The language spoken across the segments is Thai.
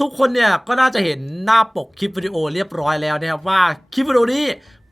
ทุกคนเนี่ยก็น่าจะเห็นหน้าปกคลิปวิดีโอเรียบร้อยแล้วนะครับว่าคลิปวิดีโอนี้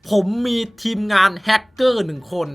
ผมมีทีมงานแฮกเกอร์หนึ่งคน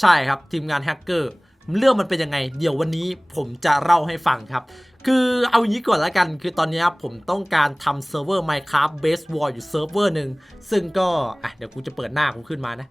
ใช่ครับทีมงานแฮกเกอร์เรื่องมันเป็นยังไง เดี๋ยววันนี้ผมจะเล่าให้ฟังครับ คือเอาอย่างนี้ก่อนละกัน คือตอนนี้ผมต้องการทำเซิร์ฟเวอร์ Minecraft Base War อยู่เซิร์ฟเวอร์หนึ่งซึ่งก็อะเดี๋ยวกูจะเปิดหน้ากูขึ้นมานะ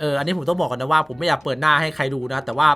เอออันนี้ผมต้องบอกกันนะว่าผมไม่อยากเปิดหน้าให้ใครดูนะ แต่ว่า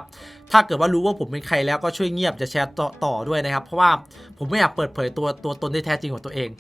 ถ้าเกิดว่ารู้ว่าผมเป็นใครแล้วก็ช่วยเงียบจะแชร์ต่อตอด้วยนะครับ เพราะว่าผมไม่อยากเปิดเผยตัวตัวตนที่แท้จริงของตัวเอง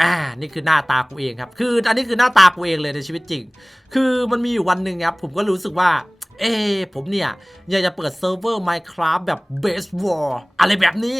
อ่านี่คือหน้าตากูเองครับคืออันนี้คือหน้าตากูเองเลยในชีวิตจริง คือมันมีอยู่วันหนึ่งครับผมก็รู้สึกว่าเอ๊ะผมเนี่ยอยากจะเปิดเซิร์ฟเวอร์ Minecraft แบบ Base War อะไรแบบนี้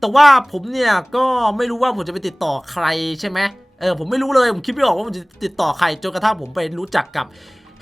แต่ว่าผมเนี่ยก็ไม่รู้ว่าผมจะไปติดต่อใครใช่ไหมเออผมไม่รู้เลยผมคิดไม่ออกว่าผมจะติดต่อใครจนกระทั่งผมไปรู้จักกับ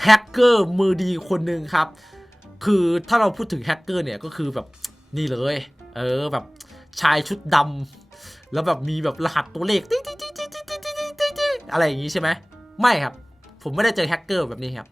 แฮกเกอร์มือดีคนหนึ่งครับ คือถ้าเราพูดถึงแฮกเกอร์เนี่ยก็คือแบบนี่เลย เออแบบชายชุดดำแล้วแบบมีแบบรหัสตัวเลขอะไรอย่างนี้ใช่ไหมไม่ครับ ผมไม่ได้เจอแฮกเกอร์แบบนี้ครับ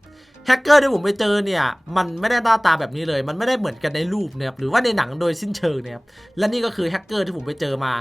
แฮกเกอร์ที่ผมไปเจอเนี่ยมันไม่ได้หน้าตาแบบนี้เลย มันไม่ได้เหมือนกันในรูปนะครับหรือว่าในหนังโดยสิ้นเชิงนะครับและนี่ก็คือแฮกเกอร์ที่ผมไปเจอมา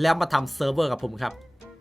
แล้วมาทำเซิร์ฟเวอร์กับผมครับ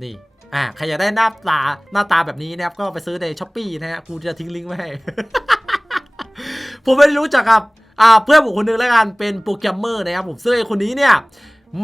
นี่ อ่าใครอยากได้หน้าตาหน้าตาแบบนี้นะครับก็ไปซื้อในช้อปปี้นะฮะกูจะทิ้งลิงก์ไว้ให้ ผมไม่รู้จักกับอ่าเพื่อนผมคนหนึงแล้วกันเป็นโปรแกรมเมอร์นะครับผมซึ่งไอ้คนนี้เนี่ย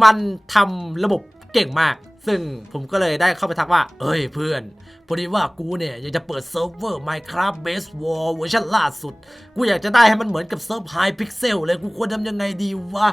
มันทำระบบเก่งมาก ซึ่งผมก็เลยได้เข้าไปทักว่า เอ้ยเพื่อนพอดีว่ากูเนี่ยอยากจะเปิดเซิร์ฟเวอร์ Minecraft Base War เวอร์ชันล่าสุด กูอยากจะได้ให้มันเหมือนกับเซิร์ฟ High Pixel เลยกูควรทำยังไงดีวะ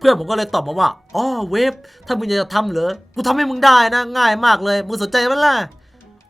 เพื่อนผมก็เลยตอบมาว่าอ๋อเวฟถ้ามึงอยากจะทำเหรอกูทำให้มึงได้นะ ง่ายมากเลย มึงสนใจมั้ยล่ะ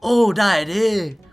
โอ้ได้ดิ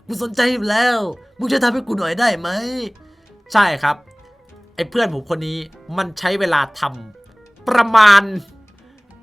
กูสนใจอยู่แล้ว มึงจะทำให้กูหน่อยได้ไหมใช่ครับไอ้เพื่อนผมคนนี้มันใช้เวลาทำประมาณ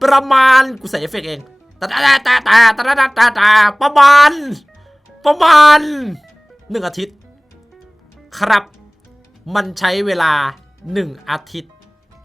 ประมาณกูใส่เอฟเฟกเองต่แต่แต่แต่แต่แต่แต่แต่ประมาณ ประมาณหนึ่งอาทิตย์ ครับ มันใช้เวลาหนึ่งอาทิตย์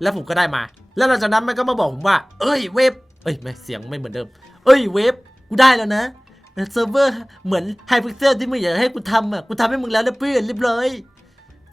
แล้วผมก็ได้มา แล้วหลังจากนั้นมันก็มาบอกผมว่า เอ้ยเวฟเอ้ยไม่เสียงไม่เหมือนเดิม เอ้ยเวฟกูได้แล้วนะเซิร์ฟเวอร์เหมือนไฮพิกเซลที่มึงอยากให้กูทำอะกูทำให้มึงแล้วนะเพื่อนเรียบร้อย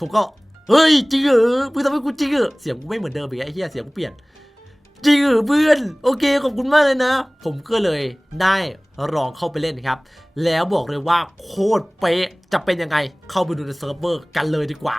ผมก็เฮ้ยจริงเหรอมึงทำให้กูจริงเหรอเสียงกูไม่เหมือนเดิมอีกไอ้เหี้ยเสียงกูเปลี่ยน จริงเหรอเพื่อน โอเคขอบคุณมากเลยนะ ผมก็เลยได้ลองเข้าไปเล่นครับ แล้วบอกเลยว่าโคตรเป๊ะจะเป็นยังไงเข้าไปดูในเซิร์ฟเวอร์กันเลยดีกว่า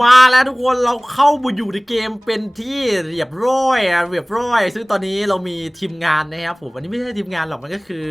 มาแล้วทุกคนเราเข้ามาอยู่ในเกมเป็นที่เรียบร้อยอะเรียบร้อย ซึ่งตอนนี้เรามีทีมงานนะครับผมอันนี้ไม่ใช่ทีมงานหรอกมันก็คือ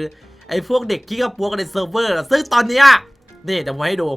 ไอ้พวกเด็กขี้กระปวกในเซิร์ฟเวอร์ซึ่งตอนนี้นี่เดี๋ยวมาให้ดู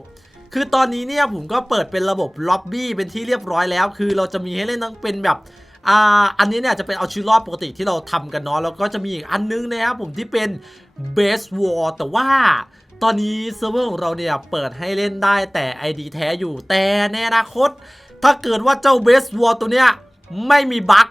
คือตอนนี้เนี่ยผมก็เปิดเป็นระบบล็อบบี้เป็นที่เรียบร้อยแล้ว คือเราจะมีให้เล่นทั้งเป็นแบบ อันนี้เนี่ยจะเป็นเอาชีวิตรอดปกติที่เราทำกันเนาะแล้วก็จะมีอีกอันนึงนะครับผมที่เป็น Base War แต่ว่าตอนนี้เซิร์ฟเวอร์ของเราเนี่ยเปิดให้เล่นได้แต่ ID แท้อยู่แต่ในอนาคต ถ้าเกิดว่าเจ้า Base War ตัวเนี้ยไม่มีบั๊ก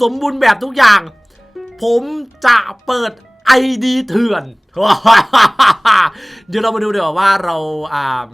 สมบูรณ์แบบทุกอย่าง ผมจะเปิด ID เถื่อน เดี๋ยวเรามาดูเดีกว่าว่าเราอ่า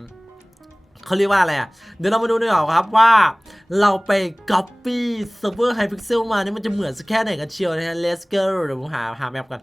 เขาเรียกว่าอะไรอะ เดี๋ยวเรามาดูดีกว่าครับว่าเราไป copy server hypixel มาเนี่ยมันจะเหมือนสักแค่ไหนกันเชียวนะฮะ let's go เดี๋ยวผมหาหาแมปกัน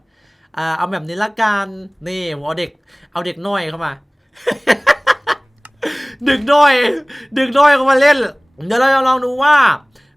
อ่าเอาแบบนี้ละกันนี่ผมเอาเด็กเอาเด็กน้อยเข้ามาด็กน้อยด็กน้อยเข้ามาเล่น เดี๋ยวเราจะลองดูว่า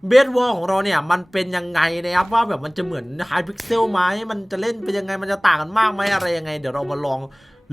เบสวอลของเราเนี่ยมันเป็นยังไงนะครับว่าแบบมันจะเหมือนไฮพิกเซลไหมมันจะเล่นเป็นยังไงมันจะต่างกันมากไหมอะไรยังไง เดี๋ยวเรามาลอง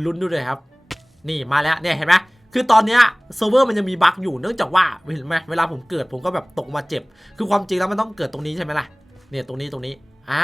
ลุ้นดูเลยครับ นี่มาแล้วเนี่ยเห็นไหม คือตอนเนี้ยเซิร์ฟเวอร์มันจะมีบั๊กอยู่เนื่องจากว่าเห็นไหมเวลาผมเกิดผมก็แบบตกมาเจ็บ คือความจริงแล้วมันต้องเกิดตรงนี้ใช่ไหมล่ะเนี่ยตรงนี้ตรงนี้อ่า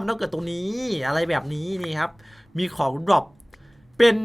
มันต้องเกิดตรงนี้อะไรแบบนี้นี่ครับ มีของดรอปเป็น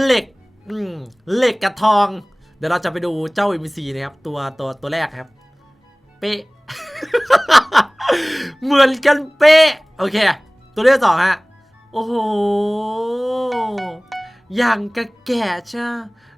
เหล็กอืมเหล็กกับทอง เดี๋ยวเราจะไปดูเจ้า MBC นะครับ ตัวตัวตัวแรกครับ เป๊ะเหมือนกันเป๊ะโอเค ตัวที่สองฮะโอ้โหอย่างกระแก่ช่า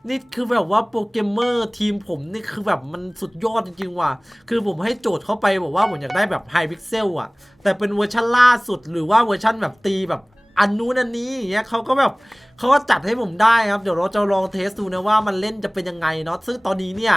นี่คือแบบว่าโปรแกรมเมอร์ทีมผมนี่คือแบบมันสุดยอดจริงๆว่ะ คือผมให้โจทย์เข้าไปบอกว่าผมอยากได้แบบไฮพิกเซลอะแต่เป็นเวอร์ชันล่าสุดหรือว่าเวอร์ชันแบบตีแบบอันนู้นอันนี้อย่างเงี้ยเขาก็แบบเขาก็จัดให้ผมได้ครับ เดี๋ยวเราจะลองเทสดูนะว่ามันเล่นจะเป็นยังไงเนาะ ซึ่งตอนนี้เนี่ย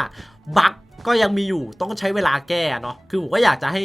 บั๊กก็ยังมีอยู่ต้องใช้เวลาแก้เนาะ คือผมก็อยากจะให้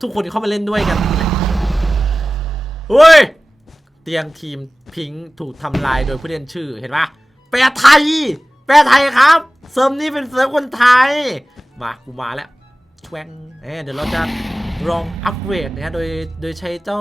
ทุกคนเข้ามาเล่นด้วยกัน เฮ้ย เตียงทีมพิงค์ถูกทำลายโดยผู้เล่นชื่อเห็นปะ แปลไทย แปลไทยครับ เซิร์ฟนี้เป็นเซิร์ฟคนไทย มากูมาแล้วชวงเเดี๋ยวเราจะลองอัปเกรดนะฮะ โดย โดยใช้เจ้า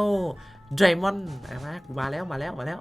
ไดมอนด์มากูมาแล้ว มาแล้ว มาแล้ว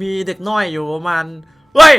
มีเด็กน้อยอยู่ประมาณ เฮ้ย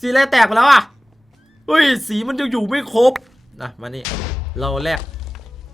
สีอะไรแตกไปแล้วอะเฮ้ย สีมันยังอยู่ไม่ครบนะมานี่ เราแลก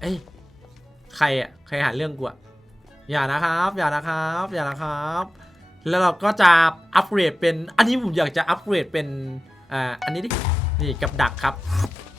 เอ้ย ใครอะ ใครหาเรื่องกูอะอย่านะครับ อย่านะครับ อย่านะครับ แล้วเราก็จะอัปเกรดเป็นอันนี้ผมอยากจะอัปเกรดเป็นอ่าอันนี้ดินี่กับดักครับ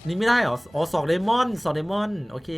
นี่ไม่ได้หรออ๋อสองเดมอนสองเดมอนโอเค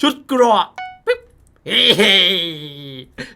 ชุดเกราะปิ๊บเฮ้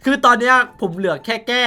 คือตอนเนี้ยผมเหลือแค่แก้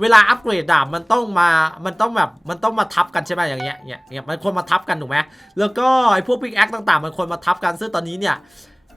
เวลาอัปเกรดดาบมันต้องมามันต้องแบบมันต้องมาทับกันใช่ไหมอย่างเงี้ยเงี้ยเงี้ยมันควรมาทับกันถูกไหมแล้วก็ไอ้พวกพิกแอคต่างๆ มันควรมาทับกันซึ่งตอนนี้เนี่ย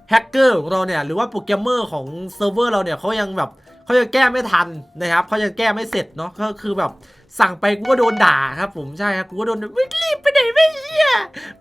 แฮกเกอร์ของเราเนี่ยหรือว่าโปรแกรมเมอร์ของเซิร์ฟเวอร์เราเนี่ยเขายังแบบ เขายังแก้ไม่ทันนะครับเขายังแก้ไม่เสร็จเนาะก็คือแบบสั่งไปกูก็โดนด่าครับผมใช่ครับกูก็โดนไม่รีบไปไหนไม่เฮีย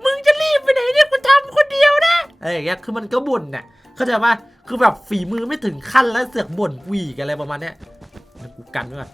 มึงจะรีบไปไหนเนี่ยกูทำคนเดียวนะอะไรอย่างเงี้ยคือมันก็บ่นเนี่ยเข้าใจป่ะคือแบบฝีมือไม่ถึงขั้นแล้วเสือกบ่นกูอีกอะไรประมาณเนี้ยกูกันไว้ก่อน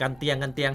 กันเตียงกันเตียง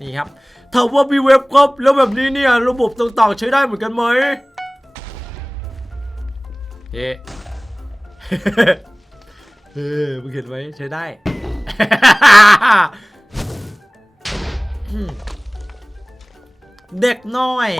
นี่ครับถามว่ามีเว็บครับแล้วแบบนี้เนี่ยระบบต่างๆใช้ได้เหมือนกันไหมเอ๊ะ เออมึงเห็นไหมใช้ได้ เด็กน้อย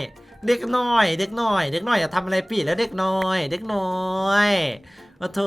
เด็กน้อย เด็กน้อย เด็กน้อยอย่าทำอะไรผิดแล้วเด็กน้อย เด็กน้อยโอ้โถ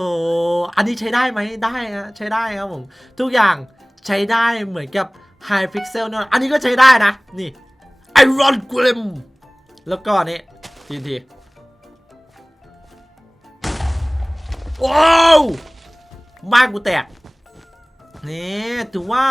อันนี้ใช้ได้ไหมได้นะใช้ได้ครับผมทุกอย่างใช้ได้เหมือนกับ High Pixel เนอะอันนี้ก็ใช้ได้นะ นี่ Iron Golem แล้วก็นี่ทีทีว้าว บ้านกูแตกนี่ถือว่า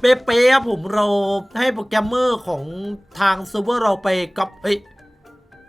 เป๊ะๆครับผมเราให้โปรแกรมเมอร์ของทางเซิร์ฟเวอร์เราไปก๊อปเฮ้ย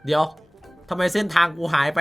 เดี๋ยวทำไมเส้นทางกูหายไป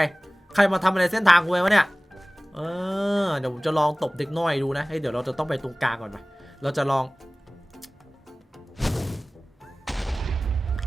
ใครมาทำอะไรเส้นทางกูไปวะเนี่ยเออเดี๋ยวผมจะลองตบเด็กน้อยดูนะเฮ้ยเดี๋ยวเราจะต้องไปตรงกลางก่อนไปเราจะลอง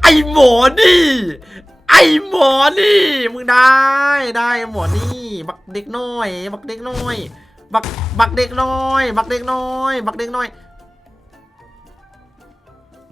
ไอหมอนี่ ไอหมอนี่ มึงได้ได้หมอนี่ บักเด็กน้อย บักเด็กน้อย บักบักเด็กน้อย บักเด็กน้อย บักเด็กน้อย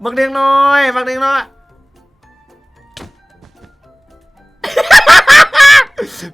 บักเด็กน้อยบักเด็กน้อย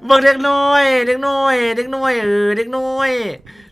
บักเด็กน้อย เด็กน้อย เด็กน้อยเออเด็กน้อย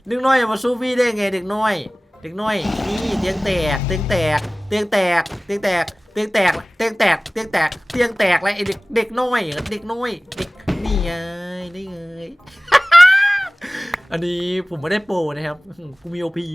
เด็กน้อยมาสู้พี่ได้ไงเด็กน้อย เด็กน้อยนี่เตียงแตกเตียงแตกเตียงแตกเตียงแตกเตียงแตกเตียงแตกเตียงแตกเตียงแตกอะไรไอเด็กเด็กน้อยเด็กน้อยเด็กนี่ไงนี่ไง อันนี้ผมไม่ได้โปรนะครับกูมีโอพี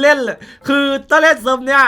เล่นเลยคือถ้าเล่นเซิร์ฟเนี่ย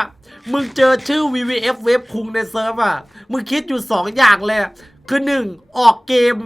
มึงเจอชื่อ VVF เว็บคุงในเซิร์ฟอะ มึงคิดอยู่ 2 อย่างเลย คือ 1 ออกเกม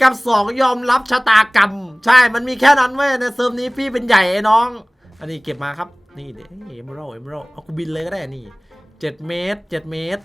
กับ 2 ยอมรับชะตากรรม ใช่มันมีแค่นั้นเว้ยในเซิร์ฟนี้พี่เป็นใหญ่ไอ้น้อง อันนี้เก็บมาครับ นี่เดี๋ยวเอมเบรเอมเบรเอากูบินเลยก็ได้นี่ 7 เมตร 7 เมตร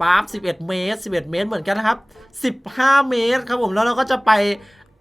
ปั๊บ11 เมตร 11 เมตรเหมือนกันนะครับ 15 เมตรครับผมแล้วเราก็จะไป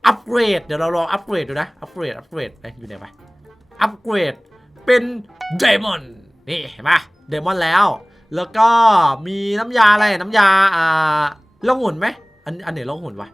อัปเกรด เดี๋ยวเราลองอัปเกรดดูนะ อัปเกรด อัปเกรดไปอยู่ไหนไปอัปเกรด เป็นเดมอน นี่เห็นปะเดมอนแล้ว แล้วก็มีน้ำยาอะไร น้ำยา อ่าล่องหนไหม อัน อันไหนล่องหนวะ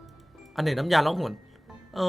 อันไหนน้ำยาล่องหนเอ่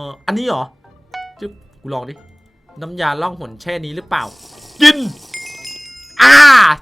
อ อันนี้เหรอ จึ๊บ กูลองดิ น้ำยาล่องหนแช่นี้หรือเปล่า กิน อ่า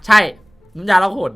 ใช่ น้ำยาล่องหน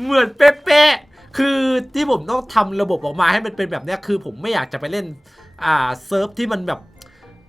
เหมือนเป๊ะๆ คือที่ผมต้องทำระบบออกมาให้มันเป็นแบบนี้คือผมไม่อยากจะไปเล่น อ่าเซิร์ฟที่มันแบบ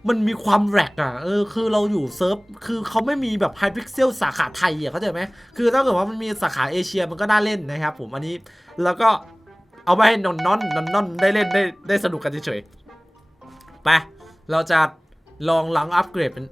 มันมีความแรกอะ เออ คือเราอยู่เซิร์ฟ คือเขาไม่มีแบบไฮพิกเซลสาขาไทยอะ เข้าใจไหม คือถ้าเกิดว่ามันมีสาขาเอเชียมันก็น่าเล่นนะครับผม อันนี้ แล้วก็เอาไปให้นอนนอนนอนนอนได้เล่นได้ได้สนุกกันเฉยๆ ไป เราจะลองหลังอัปเกรดเป็น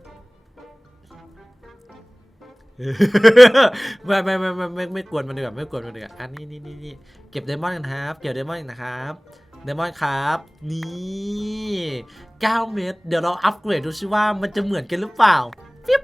ไม่ไม่ไม่ไม่ไม่ไม่กวนมันดีกว่าไม่กวนมันดีกว่าอันนี้นี่นี่นี่เก็บไดมอนด์กันครับ เก็บไดมอนด์กันนะครับไดมอนด์ครับ นี่9เม็ดเดี๋ยวเราอัปเกรดดูซิว่ามันจะเหมือนกันหรือเปล่าปิ๊บ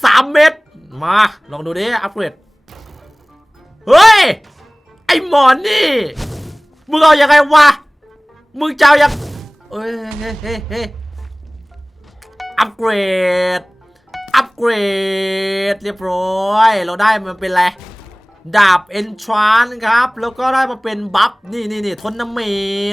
13 เม็ดมาลองดูดิอัปเกรดเฮ้ย ไอหมอนนี่มึงเอาอยังไงวะมึงจะเอายังเอ้ยเฮ้ยเฮ้ยเฮ้ยอัปเกรด อัปเกรดเรียบร้อย เราได้มันเป็นอะไรดาบเอนทรานครับ แล้วก็ได้มาเป็นบัฟ นี่นี่นี่ทนน้ำเม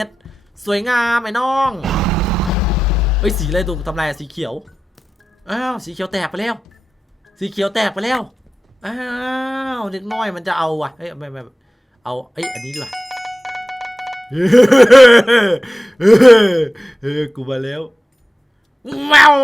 ดสวยงามไอ้น้องเอ้ยสีอะไรตูทำลายสีเขียว อ้าวสีเขียวแตกไปแล้ว สีเขียวแตกไปแล้ว อ้าวเด็กน้อยมันจะเอาอะเฮ้ยไม่ไม่เอาเอ้ยอันนี้ดีกว่ากูมาแล้วแมว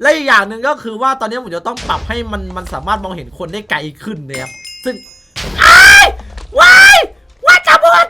และอีกอย่างหนึ่งก็คือว่าตอนนี้ผมจะต้องปรับให้มันมันสามารถมองเห็นคนได้ไกลขึ้นนะครับซึ่งอ้ายว้ายว้าจับมัน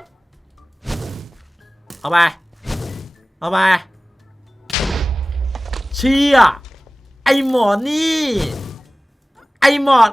เอาไปเอาไปเชี่ยไอหมอนี่ ไอหมอน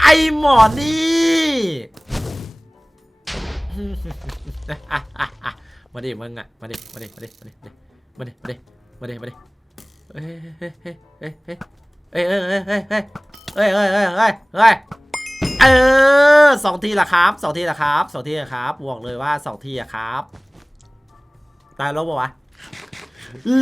ไอหมอนี่มาดิมึงอะมาดิมาดิมาดิมาดิมาดิมาดิมาดิมาดิ เฮ้ยเฮ้ยเฮ้ยเฮ้ยเฮ้ยเฮ้ยเฮ้ยเฮ้ยเฮ้ยเฮ้ยเฮ้ยเฮ้ยเฮ้ยเฮ้ยเฮ้ยเออสองทีละครับสองทีละครับสองทีละครับบอกเลยว่าสองทีอะครับ ตายแล้วปะวะ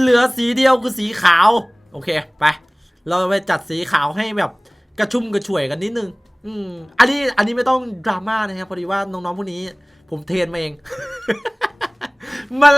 เหลือสีเดียวคือสีขาว โอเคไป เราไปจัดสีขาวให้แบบกระชุ่มกระชวยกันนิดนึง อืมอันนี้อันนี้ไม่ต้องดราม่านะครับพอดีว่าน้องๆพวกนี้ ผมเทรนมาเอง มัน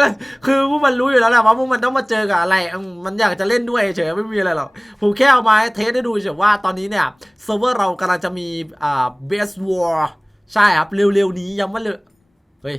คือพวกมันรู้อยู่แล้วแหละว่าพวกมันต้องมาเจอกับอะไร มันอยากจะเล่นด้วยเฉยไม่มีอะไรหรอก ผมแค่เอามาเทสให้ดูเฉยว่าตอนนี้เนี่ยเซิร์ฟเวอร์เรากำลังจะมีอ่าเบสวอร์ใช่ครับ เร็วๆนี้ยังไม่เลยเฮ้ย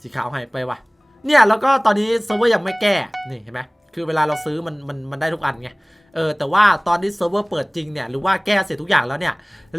สีขาวหายไปว่ะ เนี่ยแล้วก็ตอนนี้เซิร์ฟเวอร์ยังไม่แก้ นี่เห็นไหมคือเวลาเราซื้อมันมันมันได้ทุกอันไงเออแต่ว่าตอนที่เซิร์ฟเวอร์เปิดจริงเนี่ยหรือว่าแก้เสร็จทุกอย่างแล้วเนี่ย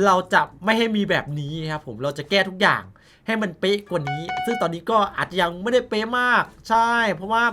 เราจะไม่ให้มีแบบนี้ครับผมเราจะแก้ทุกอย่าง ให้มันเป๊ะกว่านี้ ซึ่งตอนนี้ก็อาจจะยังไม่ได้เป๊ะมาก ใช่ เพราะว่า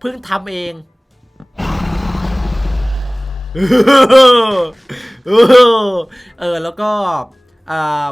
เพิ่งทำเองเออแล้วก็อ่อ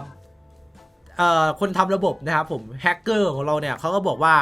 เอ่อคนทำระบบนะครับผมแฮกเกอร์ของเราเนี่ยเขาก็บอกว่า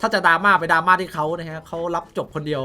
ถ้าจะดราม่าไปดราม่าที่เขานะฮะเขารับจบคนเดียว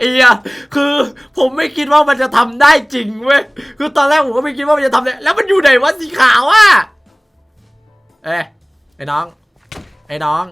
เอียคือผมไม่คิดว่ามันจะทำได้จริงเว้ยคือตอนแรกผมก็ไม่คิดว่ามันจะทำได้แล้วมันอยู่ไหนวะสีขาวอะเอ้ยไอ้น้อง ไอ้น้อง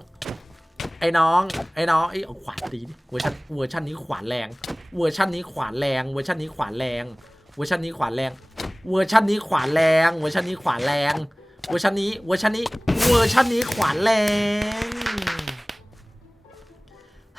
ไอ้น้อง ไอ้น้องไอ้ขวานตีดิเวอร์ชันเวอร์ชันนี้ขวานแรง เวอร์ชันนี้ขวานแรง เวอร์ชันนี้ขวานแรง เวอร์ชันนี้ขวานแรง เวอร์ชันนี้ขวานแรง เวอร์ชันนี้ขวานแรง เวอร์ชันนี้ เวอร์ชันนี้ เวอร์ชันนี้ขวานแรง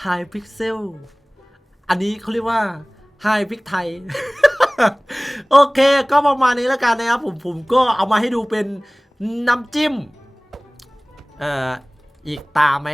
High Pixel อันนี้เขาเรียกว่า High Pix ไทย โอเค ก็ประมาณนี้แล้วกันนะครับผมผมก็เอามาให้ดูเป็นน้ำจิ้ม เอ่อ อีกตาไหม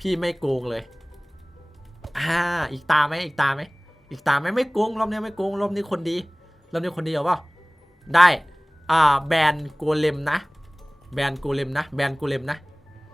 พี่ไม่โกงเลย อ่า อีกตาไหมอีกตาไหมอีกตาไหมไม่โกงรอบนี้ไม่โกงรอบนี้คนดีรอบนี้คนดีเหรอเปล่าได้ อ่า แบรนด์โกเลมนะ แบรนด์โกเลมนะ แบรนด์โกเลมนะ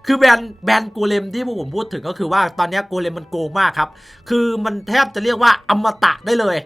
คือแบรนด์แบรนด์โกเลมที่พวกผมพูดถึงก็คือว่าตอนนี้โกเลมมันโกงมากครับ คือมันแทบจะเรียกว่าอมตะได้เลย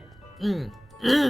อืมอืม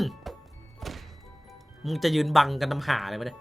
มึงจะยืนบังกันน้ำหาอะไรวะเนี่ย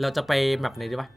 เราจะไปแมปไหนดีวะ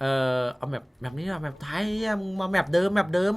เออเอาแมปแบบนี้อะแมปไทยมึงมาแมปเดิมแมปเดิม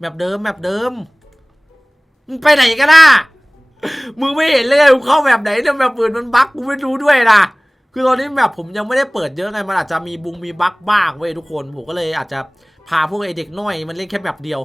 แมปเดิมแมปเดิมมึงไปไหนกันน่ะมึงไม่เห็นเลยกูเข้าแมปไหนเนี่ยแมปอื่นมันบั๊กกูไม่รู้ด้วยนะ คือตอนนี้แมปผมยังไม่ได้เปิดเยอะไงมันอาจจะมีบุงมีบั๊กบ้างเว้ยทุกคนผมก็เลยอาจจะพาพวกไอเด็กน้อยมันเล่นแค่แมปเดียว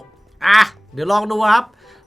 อะเดี๋ยวลองดูครับ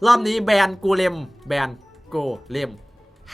รอบนี้แบนกูเลมแบนโกเลม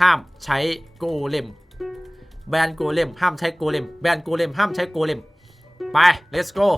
ห้ามใช้โกเลมแบนโกเลมห้ามใช้โกเลมแบนโกเลมห้ามใช้โกเลมไป let's go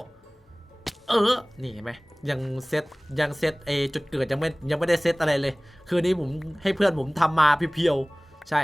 เออ นี่เห็นไหมยังเซตยังเซตเอจุดเกิดยังไม่ยังไม่ได้เซตอะไรเลย คืนนี้ผมให้เพื่อนผมทำมาเพียวๆใช่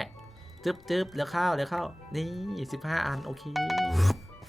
จึ๊บจึ๊บแล้วเข้าแล้วเข้า นี่สิบห้าอัน โอเค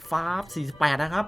ฟาบสี่สิบแปดนะครับ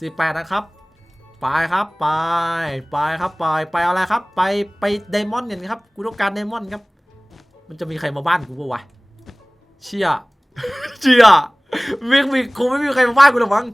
สี่แปดนะครับ ไปครับ ไป ไปครับ ไป ไปอะไรครับ ไป ไปไดมอนด์เนี่ยครับ กูต้องการไดมอนด์ครับ มันจะมีใครมาบ้านกูปะวะ เชี่ย เชี่ยมีมีคงไม่มีใครมาบ้านกูหรอกมั้ง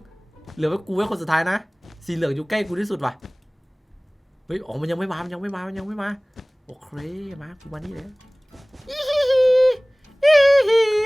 เหลือไว้กูไว้คนสุดท้ายนะ สีเหลืองอยู่ใกล้กูที่สุดว่ะ เฮ้ย อ๋อ มันยังไม่มา มันยังไม่มา มันยังไม่มา โอเค มา กูมานี่เลยอีฮิฮิ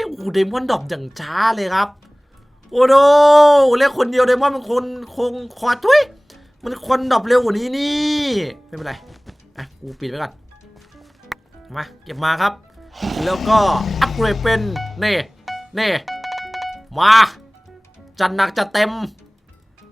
โอ้โหเดมอนดรอปอย่างช้าเลยครับ โอ้โหเรียกคนเดียวเดมอนมันคนคงคอทุยมันคนดรอปเร็วกว่านี้นี่ ไม่เป็นไรอะกูปิดไว้ก่อน มา เก็บมาครับ แล้วก็อัปเกรดเป็น เน่เน่มาจัดหนักจัดเต็ม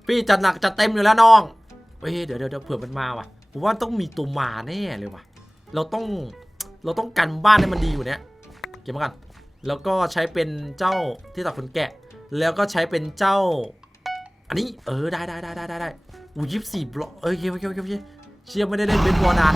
พี่จัดหนักจัดเต็มอยู่แล้วน้องเฮ้ยเดี๋ยวเดี๋ยวเผื่อมันมาว่ะผมว่าต้องมีตัวมาแน่เลยว่ะ เราต้องเราต้องกันบ้านให้มันดีอยู่เนี้ย ก็บมากันแล้วก็ใช้เป็นเจ้าที่ตัดขนแกะ แล้วก็ใช้เป็นเจ้า อันนี้เออได้ได้ได้ได้ได้ได้อู้ยี่สิบสี่บล็อกเอ้ยโอเคโอเคโอเคโอเคเชียไม่ได้เล่นเบสบอลนาน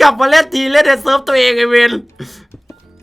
กลับมาเล่นทีเล่นในเซิร์ฟตัวเองไอเวน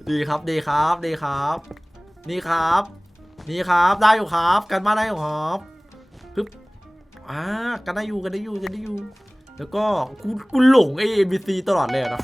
ดีครับดีครับดีครับ นี่ครับ นี่ครับได้อยู่ครับ กันบ้าได้อยู่ครับปึ๊บอ่ากันได้อยู่กันได้อยู่กันได้อยู่ แล้วก็กูกูหลงไอ้ NPC ตลอดเลยอะเนาะ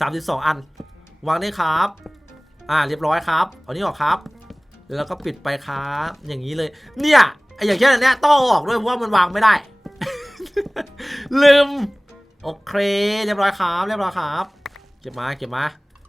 สามสิบสองอัน วางได้ครับ อ่าเรียบร้อยครับเอานี้ออกครับ แล้วก็ปิดไปครับอย่างนี้เลย เนี่ยไออย่างเช่นอันเนี้ยต้องออกด้วยเพราะว่ามันวางไม่ได้ ลืมโอเคเรียบร้อยครับ เรียบร้อยครับ เก็บมาเก็บมา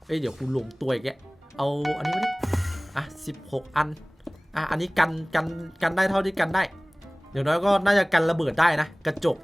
เอ้ยเดี๋ยวกูลงตัวอีกแกเอาอันนี้มาดิอะสิบหกอันอะอันนี้กันกันกันได้เท่าที่กันได้เดี๋ยวน้อยก็น่าจะกันระเบิดได้นะ กระจก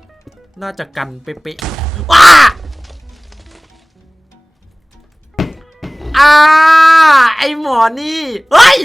น่าจะกันเป๊ะๆว้า อ่า ไอหมอนี่ เฮ้ย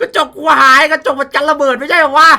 กระจกกูหายกระจกมันกันระเบิดไม่ใช่หรอวะ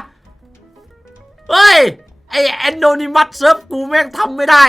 เฮ้ย ไอแอนโดนิมัสเซิร์ฟกูแม่งทำไม่ได้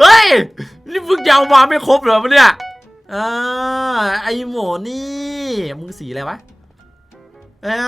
เฮ้ย นี่มึงยาวมาไม่ครบเหรอมันเนี่ยอ่าไอหมอนี่ มึงสีอะไรวะอ่า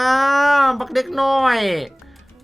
บักเด็กน้อย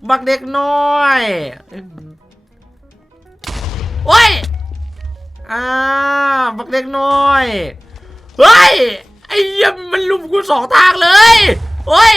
บักเด็กน้อยเอ้ยมึงโอ้ยอ่า บักเด็กน้อย เฮ้ย ไอ้เหี้ยมันลุมกูสองทางเลยโอ้ย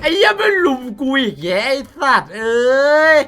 ไอ้เหี้ยมันลุมกูอีกแย่ไอ้สัตว์เอ้ย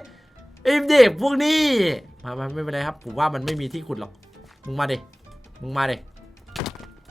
ไอ้เด็กพวกนี้ มามาไม่เป็นไรครับ ผมว่ามันไม่มีที่ขุดหรอก มึงมาดิ มึงมาดิ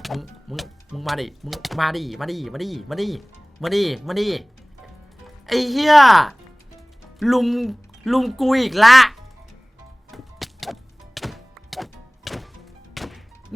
มึง มึง มึงมาดิ มึงมาดิ มาดิ มาดิ มาดิ มาดิมาดิไอ้เหี้ยลุมลุมกูอีกละ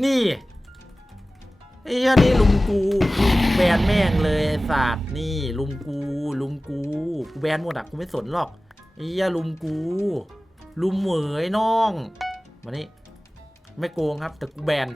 นี่ไอ้เหี้ยนี่ลุมกูแบนแม่งเลยไอ้สัตว์นี่ ลุมกูลุมกูกูแบนหมดอะกูไม่สนหรอกไอ้เหี้ยลุมกู ลุมเหมยน้องมานี่ไม่โกงครับแต่กูแบน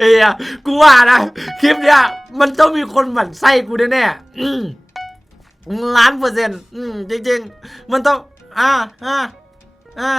เอ้ยกูว่านะ คลิปเนี้ยมันต้องมีคนหมั่นไส้กูแน่ๆอืมล้านเปอร์เซ็นต์อืมจริง ๆ มันต้อง อ่าอ่าอ่า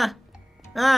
อ่า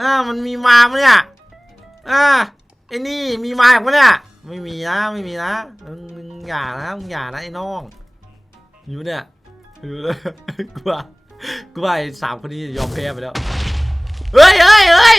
อ่ามันมีมาปะเนี่ยอ่าไอ้นี่มีมาอีกปะเนี่ย ไม่มีนะไม่มีนะมึงมึงอย่านะมึงอย่านะไอ้น้องอยู่เนี่ยอยู่เลยกูว่ากูว่าไอ้สามคนนี้ยอมแพ้ไปแล้วเฮ้ยเฮ้ยเฮ้ย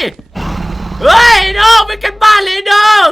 เฮ้ยน้องไปกันบ้า เลยน้อง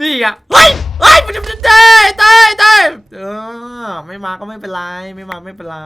นี่อะเฮ้ยเฮ้ยมันจะเต้เต้เต้เออไม่มาก็ไม่เป็นไรไม่มาไม่เป็นไร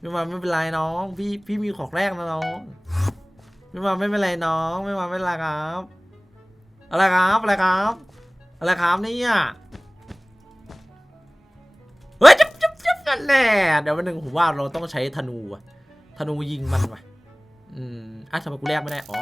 ไม่มาไม่เป็นไรน้อง พี่พี่มีของแรกนะน้องไม่มาไม่เป็นไรน้อง ไม่มาไม่เป็นไรครับ อะไรครับอะไรครับ อะไรครับเนี่ยเฮ้ยจับจับจับนั่นแหละเดี๋ยววันหนึ่งผมว่าเราต้องใช้ธนูอะธนูยิงมันว่ะอืมอะทำไมกูแลกไม่ได้อ๋อ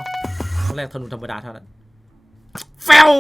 ต้องแลกธนูธรรมดาเท่านั้น ฟล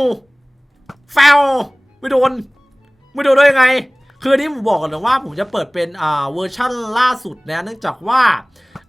แฟลไม่โดน ไม่โดนได้ยังไง คือนี้ผมบอกก่อนเลยว่าผมจะเปิดเป็นอ่าเวอร์ชั่นล่าสุดนะเนื่องจากว่า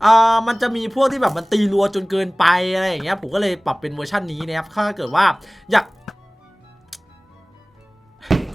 อ่ามันจะมีพวกที่แบบมันตีรัวจนเกินไปอะไรอย่างเงี้ยผมก็เลยปรับเป็นเวอร์ชันนี้นะครับถ้าเกิดว่าอยาก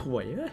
หวยเอ้ย